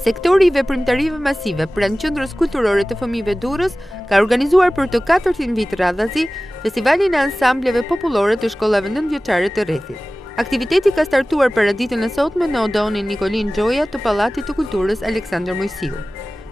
Sektori i veprimtarive masive pranë Qendrës Kulturore të Fëmijëve Durrës ka organizuar për të katërtin vit radhazi festivalin e ansambleve popullore të shkollave nëntëvjeçare të rrethit. Aktiviteti ka startuar paraditen e sotme në Odeonin Nikolin Xhoja të Pallatit të Kulturës Aleksandër Moisiu.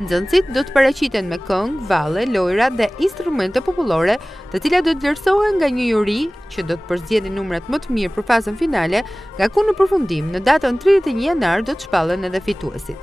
Nxënësit do të paraqiten me këngë, valle, lojëra dhe instrumente popullore të cilat do të vlerësohen nga një juri që do të përzgjedhin numrat më të mirë për fazën finale, nga ku në përfundim në datën 31 janar do të shpallen edhe fituesit.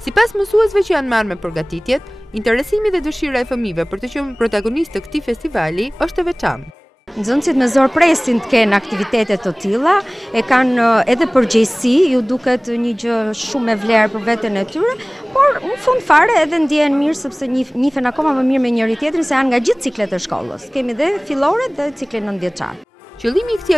Sipas mësuesve që janë marrë me përgatitjet, interesimi dhe dëshira e fëmijëve për të qenë protagonistë të këtij festivali është e veçantë. Nxënësit me zor presin të kenë aktivitete të tilla, e kanë edhe përgjegjësi, ju duket një gjë shumë e vlerë për veten e tyre, Por në fund fare edhe ndjehen mirë sepse njifen akoma më mirë me njëri-tjetrin se janë nga gjithë ciklet e shkollës. Kemi dhe filloret dhe ciklin nëntëvjeçar. Qëllimi i këtij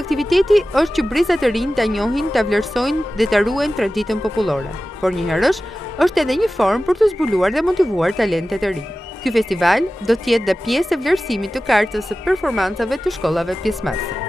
aktiviteti është që brezat e rinj ta njohin, ta vlerësojnë dhe ta ruajnë traditën popullore. Por njëherësh është edhe një formë për të zbuluar dhe motivuar talentet e rinj. Ky festival do të jetë dhe pjesë e vlerësimit të kartës së performancave të shkollave pjesëmarrëse.